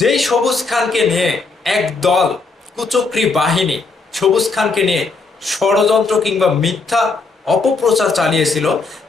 যেই সবুজ খানকে নিয়ে এক দল কুচক্রী বাহিনী, সবুজ খানকে নিয়ে ষড়যন্ত্র কিংবা মিথ্যা অপপ্রচার চালিয়েছিল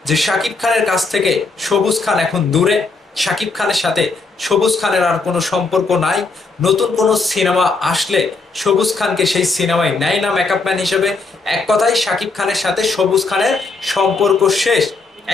যে শাকিব খানের কাছ থেকে সবুজ খান এখন দূরে। শাকিব খানের সাথে সবুজ খানের আর কোনো সম্পর্ক নাই। নতুন কোনো সিনেমা আসলে সবুজ খানকে সেই সিনেমায় নেয় না মেকআপ ম্যান হিসেবে। এক কথায় শাকিব খানের সাথে সবুজ খানের সম্পর্ক শেষ।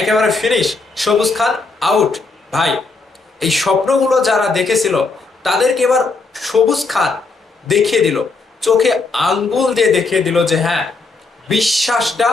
একেবারে ফিনিশ সবুজ খান আউট ভাই, এই স্বপ্নগুলো যারা দেখেছিল তাদেরকে এবার সবুজ খান দেখিয়ে দিল। চোখে আঙ্গুল দিয়ে দেখিয়ে দিল যে হ্যাঁ বিশ্বাসটা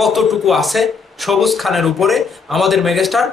কতটুকু আছে সবুজ খানের উপরে? আমাদের মেগাস্টার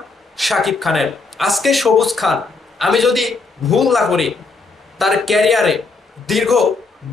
শাকিব খানের, আজকে সবুজ খান, আমি যদি ভুল না করি, তার ক্যারিয়ারে দীর্ঘ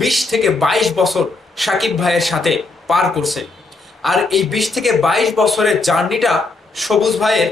বিশ থেকে বাইশ বছর শাকিব ভাইয়ের সাথে পার করছে। আর এই বিশ থেকে বাইশ বছরের জার্নিটা সবুজ ভাইয়ের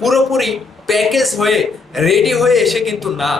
পুরোপুরি প্যাকেজ হয়ে, রেডি হয়ে এসে কিন্তু না।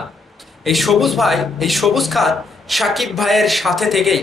এই সবুজ ভাই, এই সবুজ খান সাকিব ভাইয়ের সাথে থেকেই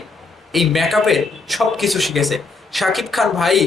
এই মেকআপের সব কিছু শিখেছে। সাকিব খান ভাই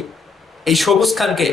এই সবুজ খানকে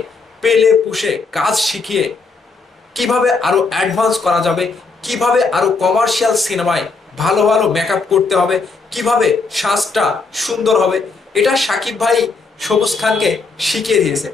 পেলে পুষে কাজ শিখিয়ে কীভাবে আরও অ্যাডভান্স করা যাবে, কীভাবে আরও কমার্শিয়াল সিনেমায় ভালো ভালো মেকআপ করতে হবে, কীভাবে সাজটা সুন্দর হবে, এটা সাকিব ভাই সবুজ খানকে শিখিয়ে দিয়েছে।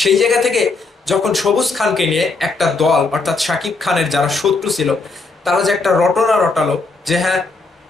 সেই জায়গা থেকে যখন সবুজ খানকে নিয়ে একটা দল, অর্থাৎ শাকিব খানের যারা শত্রু ছিল তারা যে একটা রটনা রটালো যে হ্যাঁ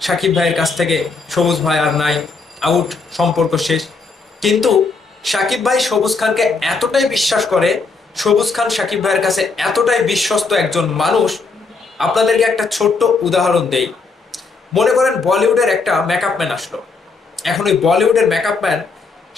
শাকিব ভাইয়ের কাছ থেকে সবুজ ভাই আর নাই আউট সম্পর্ক শেষ। কিন্তু শাকিব ভাই সবুজ খানকে এতটাই বিশ্বাস করে, সবুজ খান শাকিব ভাইয়ের কাছে এতটাই বিশ্বস্ত একজন মানুষ, আপনাদেরকে একটা ছোট্ট উদাহরণ দেই। মনে করেন বলিউডের একটা মেকআপ ম্যান আসলো। এখন ওই বলিউডের মেকআপ ম্যান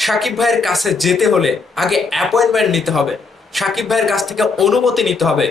সাকিব ভাইয়ের কাছে যেতে হলে আগে অ্যাপয়েন্টমেন্ট নিতে হবে। সাকিব ভাইয়ের কাছ থেকে অনুমতি নিতে হবে।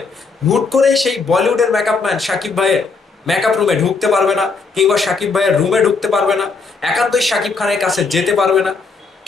হুট করে সেই বলিউডের মেকআপ ম্যান সাকিব ভাইয়ের মেকআপ রুমে ঢুকতে পারবে না, কিংবা সাকিব ভাইয়ের রুমে ঢুকতে পারবে না, একান্তই সাকিব খানের কাছে যেতে পারবে না।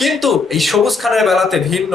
কিন্তু এই সবুজ খানের বেলাতে ভিন্ন।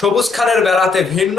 সবুজ খানের বেলাতে ভিন্ন,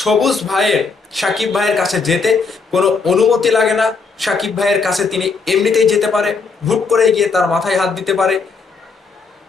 সবুজ ভাইয়ের সাকিব ভাইয়ের কাছে যেতে কোনো অনুমতি লাগে না। সাকিব ভাইয়ের কাছে তিনি এমনিতেই যেতে পারে, হুট করে গিয়ে তার মাথায় হাত দিতে পারে।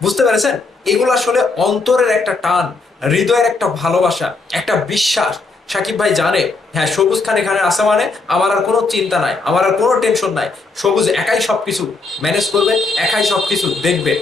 বুঝতে পেরেছেন? এগুলো আসলে অন্তরের একটা টান, হৃদয়ের একটা ভালোবাসা, একটা বিশ্বাস। সাকিব ভাই জানে হ্যাঁ সবুজ খান এখানে আসা মানে আমার আর কোনো চিন্তা নাই, আমার আর কোনো টেনশন নাই। সবুজ একাই সবকিছু ম্যানেজ করবে, একাই সবকিছু দেখবে।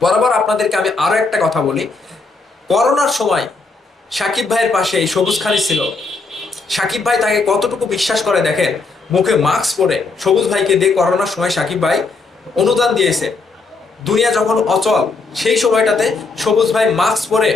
বরাবর আপনাদেরকে আমি আরও একটা কথা বলি। করোনার সময় সাকিব ভাইয়ের পাশে এই সবুজ খানই ছিল। সাকিব ভাই তাকে কতটুকু বিশ্বাস করে দেখেন? মুখে মাস্ক পরে সবুজ ভাইকে দিয়ে করোনার সময় সাকিব ভাই অনুদান দিয়েছে। দুনিয়া যখন অচল, সেই সময়টাতে সবুজ ভাই মাস্ক পরে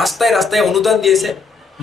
রাস্তায় রাস্তায় অনুদান দিয়েছে,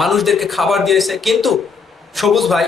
মানুষদেরকে খাবার দিয়েছে। কিন্তু সবুজ ভাই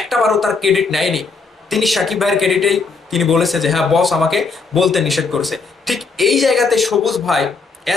একটা বারও তার ক্রেডিট নেয়নি। তিনি সাকিব ভাইয়ের ক্রেডিটেই তিনি বলেছে যে হ্যাঁ বস আমাকে বলতে নিষেধ করেছে। ঠিক এই জায়গাতে সবুজ ভাই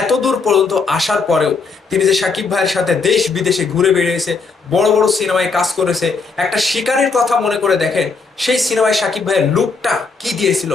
এত দূর পর্যন্ত আসার পরেও তিনি যে সাকিব ভাইয়ের সাথে দেশ বিদেশে ঘুরে বেরিয়েছে বড় বড় সিনেমায় কাজ করেছে, একটা শিকারের কথা মনে করে দেখেন, সেই সিনেমায় সাকিব ভাইয়ের লুকটা কি দিয়েছিল?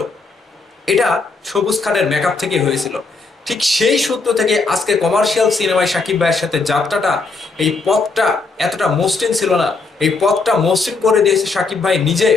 এটা সবুজ খানের মেকআপ থেকে হয়েছিল। ঠিক সেই সূত্র থেকে আজকে কমার্শিয়াল সিনেমায় সাকিব ভাইয়ের সাথে যাত্রাটা, এই পথটা এতটা মসৃণ ছিল না। এই পথটা মসৃণ করে দিয়েছে সাকিব ভাই নিজে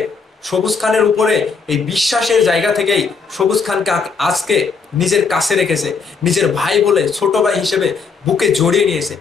সবুজ খানের উপরে, এই বিশ্বাসের জায়গা থেকেই সবুজ খানকে আজকে নিজের কাছে রেখেছে। নিজের ভাই বলে ছোট ভাই হিসেবে বুকে জড়িয়ে নিয়েছে।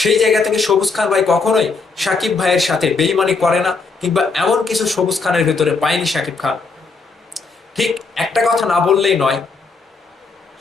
সেই জায়গা থেকে সবুজ খান ভাই কখনোই সাকিব ভাইয়ের সাথে বেইমানি করে না, কিংবা এমন কিছু সবুজ খানের ভেতরে পায়নি সাকিব খান। ঠিক একটা কথা না বললেই নয়,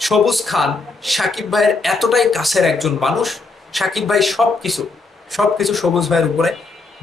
সবুজ খান সাকিব ভাইয়ের এতটাই কাছের একজন মানুষ, সাকিব ভাই সব কিছু সব কিছু সবুজ ভাইয়ের উপরে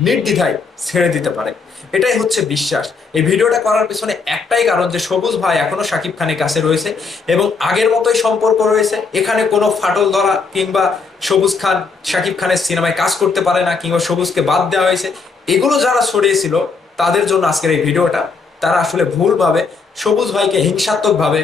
নির্দ্বিধায় ছেড়ে দিতে পারে। এটাই হচ্ছে বিশ্বাস। এই ভিডিওটা করার পিছনে একটাই কারণ যে সবুজ ভাই এখনও সাকিব খানের কাছে রয়েছে এবং আগের মতোই সম্পর্ক রয়েছে। এখানে কোনো ফাটল ধরা কিংবা সবুজ খান সাকিব খানের সিনেমায় কাজ করতে পারে না কিংবা সবুজকে বাদ দেওয়া হয়েছে, এগুলো যারা ছড়িয়েছিল, তাদের জন্য আজকের এই ভিডিওটা তারা আসলে ভুলভাবে, সবুজ ভাইকে হিংসাত্মকভাবে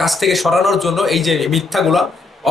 কাছ থেকে সরানোর জন্য এই যে মিথ্যাগুলা,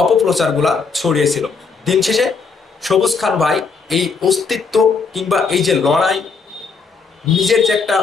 অপপ্রচারগুলা ছড়িয়েছিল। দিন শেষে সবুজ খান ভাই এই অস্তিত্ব কিংবা এই যে লড়াই, নিজের যে একটা,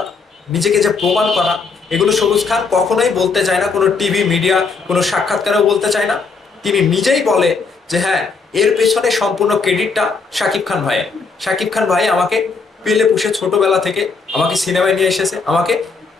নিজেকে যে প্রমাণ করা, এগুলো সবুজ খান কখনোই বলতে চায় না, কোনো টিভি, মিডিয়া, কোনো সাক্ষাৎকারেও বলতে চায় না। তিনি নিজেই বলে যে হ্যাঁ এর পেছনে সম্পূর্ণ ক্রেডিটটা শাকিব খান ভাইয়ের। শাকিব খান ভাই আমাকে পেলে পুষে ছোটবেলা থেকে আমাকে সিনেমায় নিয়ে এসেছে, আমাকে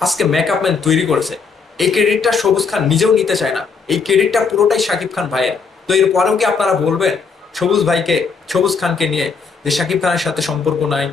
আজকে মেকআপ ম্যান তৈরি করেছে। এই ক্রেডিটটা সবুজ খান নিজেও নিতে চায় না। এই ক্রেডিটটা পুরোটাই শাকিব খান ভাইয়ের। তো এর পরেও কি আপনারা বলবেন সবুজ ভাইকে, সবুজ খানকে নিয়ে যে শাকিব খানের সাথে সম্পর্ক নাই?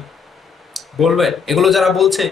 বলবেন, এগুলো যারা বলছে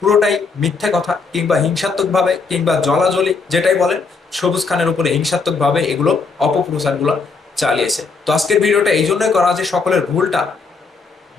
পুরোটাই মিথ্যা কথা কিংবা হিংসাত্মকভাবে কিংবা জলাজলি যেটাই বলেন, সবুজ খানের উপরে হিংসাত্মকভাবে এগুলো অপপ্রচারগুলো চালিয়েছে। তো আজকের ভিডিওটা এই জন্যই করা যে সকলের ভুলটা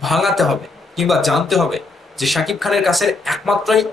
ভাঙাতে হবে। কিংবা জানতে হবে যে সাকিব খানের কাছে একমাত্রই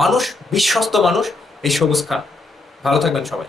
মানুষ, বিশ্বস্ত মানুষ এই সবুজ খান। ভালো থাকবেন সবাই।